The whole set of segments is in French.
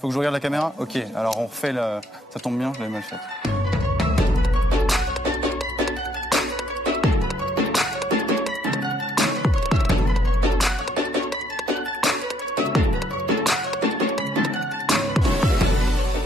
Faut que je regarde la caméra Ok, alors on refait la... Ça tombe bien, je l'avais mal faite.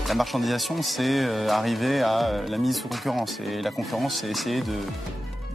La marchandisation, c'est euh, arriver à euh, la mise sous concurrence. Et la concurrence, c'est essayer de,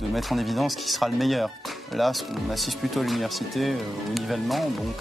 de mettre en évidence qui sera le meilleur. Là, on assiste plutôt à l'université euh, au nivellement, donc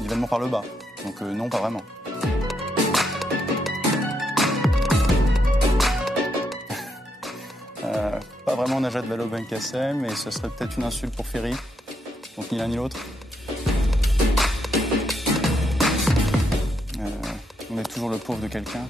nivellement par le bas. Donc non, pas vraiment. Pas vraiment Najat Vallaud-Belkacem, mais ce serait peut-être une insulte pour Ferry. Donc ni l'un ni l'autre. Euh, on est toujours le pauvre de quelqu'un.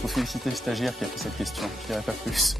faut féliciter le stagiaire qui a fait cette question. Je dirais pas plus.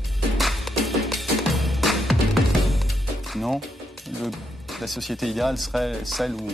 Non, la société idéale serait celle où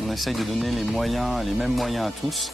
on, on essaye de donner les moyens, les mêmes moyens à tous,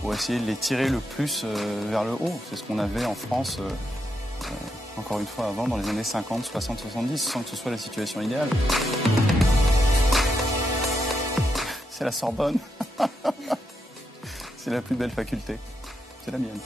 pour essayer de les tirer le plus euh, vers le haut. C'est ce qu'on avait en France, euh, euh, encore une fois, avant, dans les années 50, 60, 70, sans que ce soit la situation idéale. C'est la Sorbonne. C'est la plus belle faculté. C'est la mienne.